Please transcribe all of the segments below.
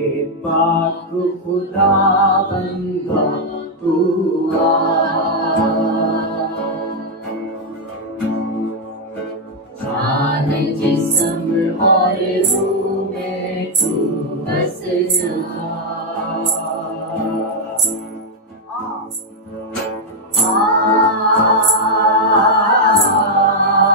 ये पाक खुदा बंदा तू आ।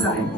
time.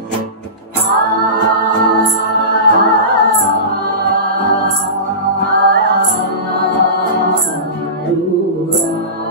Ooh.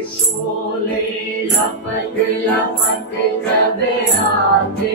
शोले लपट लपट जब आते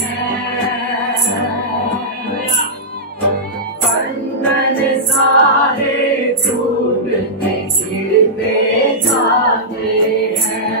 हैं बंधन सारे टूटते गिरते जाते हैं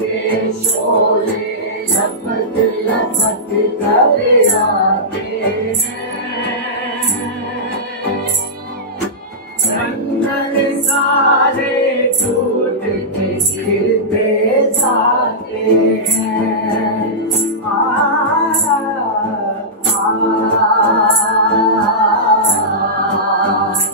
के शोले लपट लपट जब आते हैं Parish, Parish,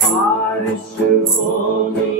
Parish,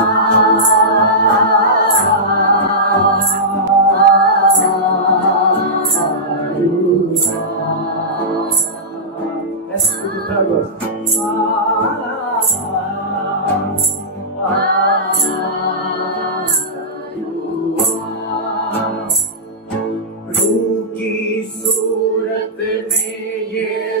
में ये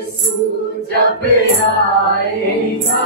जब आएगा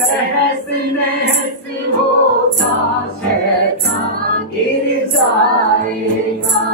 तहस नहस होता शैतान गिर जाएगा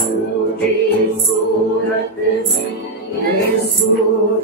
रूह की सूरत में ये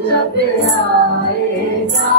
जब आएगा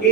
Wow.